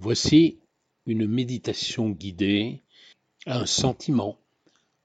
Voici une méditation guidée un sentiment,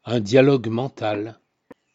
un dialogue mental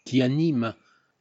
qui anime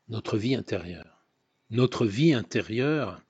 notre vie intérieure. Notre vie intérieure,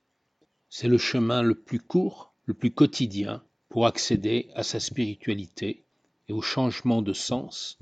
c'est le chemin le plus court, le plus quotidien pour accéder à sa spiritualité et au changement de sens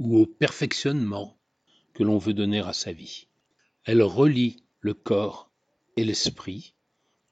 ou au perfectionnement que l'on veut donner à sa vie. Elle relie le corps et l'esprit.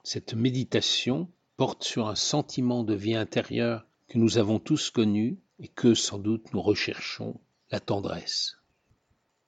Cette méditation porte sur un sentiment de vie intérieure que nous avons tous connu et que sans doute nous recherchons, la tendresse.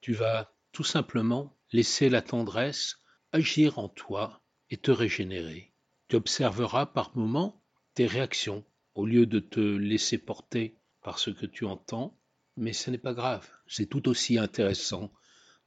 Tu vas tout simplement laisser la tendresse agir en toi et te régénérer. Tu observeras par moments tes réactions au lieu de te laisser porter par ce que tu entends, mais ce n'est pas grave, c'est tout aussi intéressant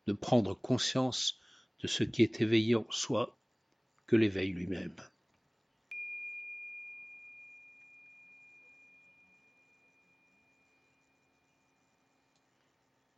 de prendre conscience de ce qui est éveillé en soi que l'éveil lui-même.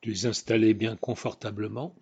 Tu es installé bien confortablement,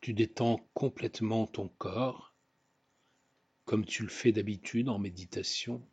tu détends complètement ton corps, comme tu le fais d'habitude en méditation.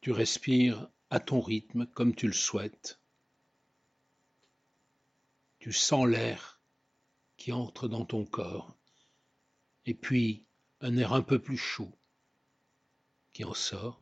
Tu respires à ton rythme comme tu le souhaites. Tu sens l'air qui entre dans ton corps et puis un air un peu plus chaud qui en sort.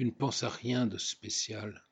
Tu ne penses à rien de spécial.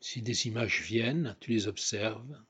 Si des images viennent, tu les observes.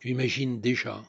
Tu imagines déjà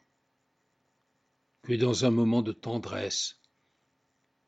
que dans un moment de tendresse,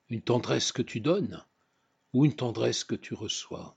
une tendresse que tu donnes ou une tendresse que tu reçois.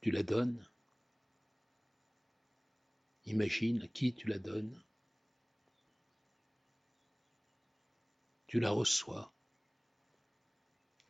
Tu la donnes. Imagine à qui tu la donnes. La reçois.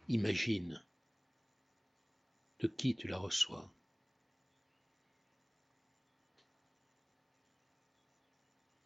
Imagine de qui tu la reçois.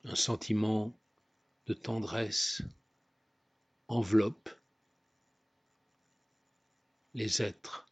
Un sentiment de tendresse enveloppe les êtres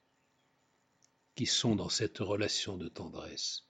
qui sont dans cette relation de tendresse.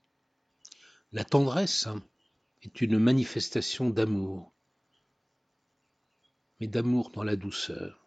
La tendresse est une manifestation d'amour, mais d'amour dans la douceur.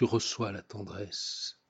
tu reçois la tendresse.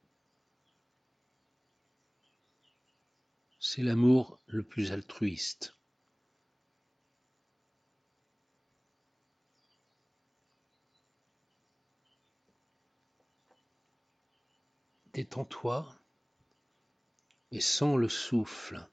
C'est l'amour le plus altruiste. Détends-toi et sens le souffle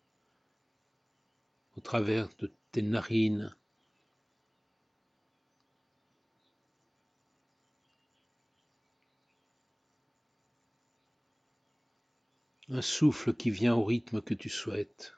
au travers de un souffle qui vient au rythme que tu souhaites.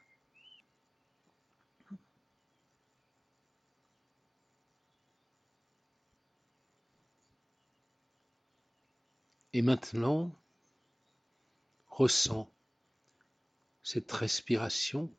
Et maintenant, ressens cette respiration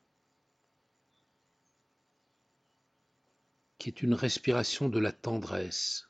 qui est une respiration de la tendresse.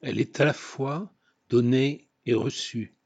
Elle est à la fois donnée et reçue.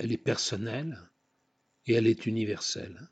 elle est personnelle et elle est universelle.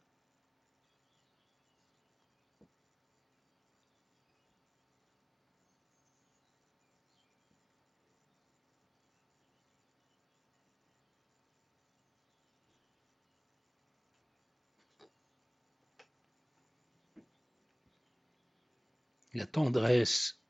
La tendresse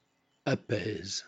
apaise.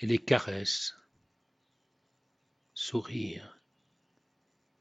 et les caresses, sourires,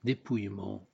dépouillement.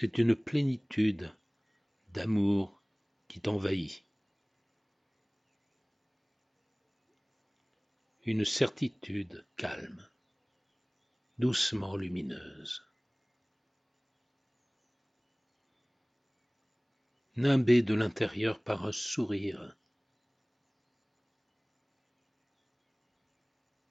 C'est une plénitude d'amour qui t'envahit. une certitude calme. doucement lumineuse. Nimbée de l'intérieur par un sourire,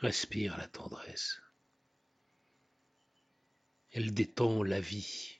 respire la tendresse. Elle détend la vie,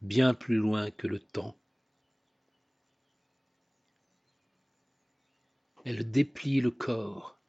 bien plus loin que le temps. Elle déplie le corps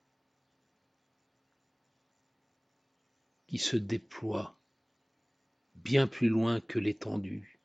qui se déploie bien plus loin que l'étendue.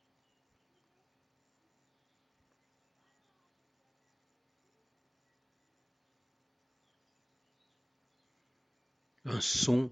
un son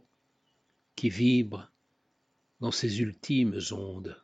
qui vibre dans ses ultimes ondes.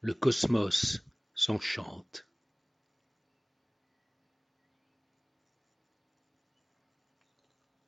Le cosmos s'enchante.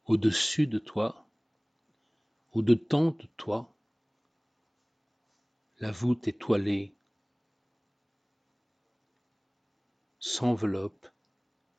Au-dessus de toi, au-dedans de toi, la voûte étoilée s'enveloppe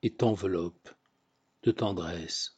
et t'enveloppe de tendresse.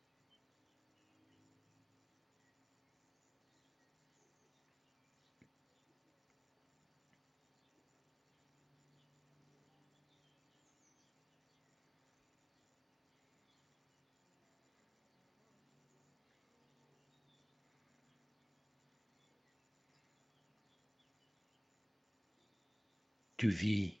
Tu vis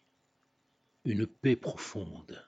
une paix profonde.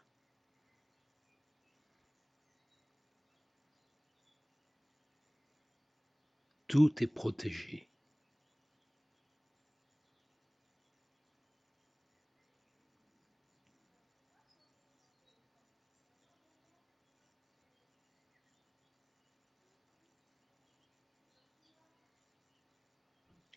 Tout est protégé.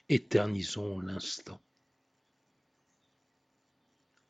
Éternisons l'instant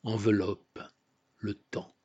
enveloppe le temps.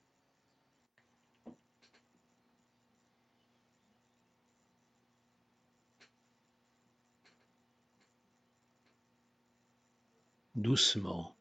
Doucement,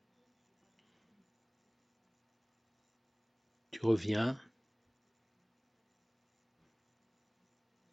tu reviens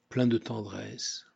plein de tendresse.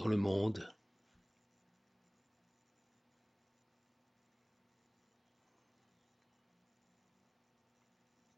dans le monde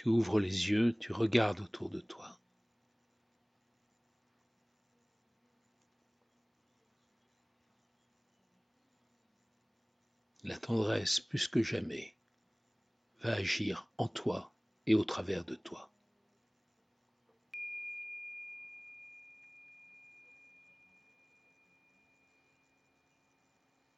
Tu ouvres les yeux, tu regardes autour de toi. La tendresse, plus que jamais, va agir en toi et au travers de toi.